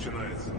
починається.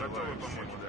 Готовы помочь.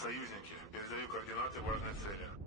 Союзники, передаю координаты важной цели.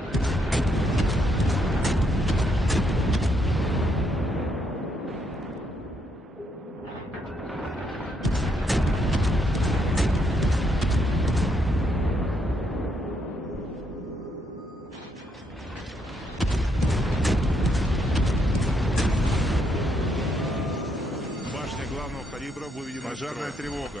Калибра выведена пожарная тревога.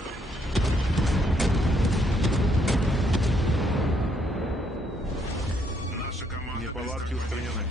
Наша команда... Неполадки устранены.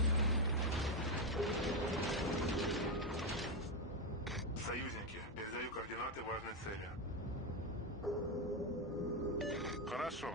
Союзники, передаю координаты важной цели. Хорошо.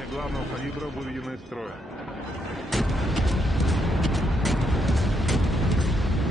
орудия главного калибра выведены из строя.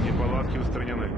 Неполадки устранены.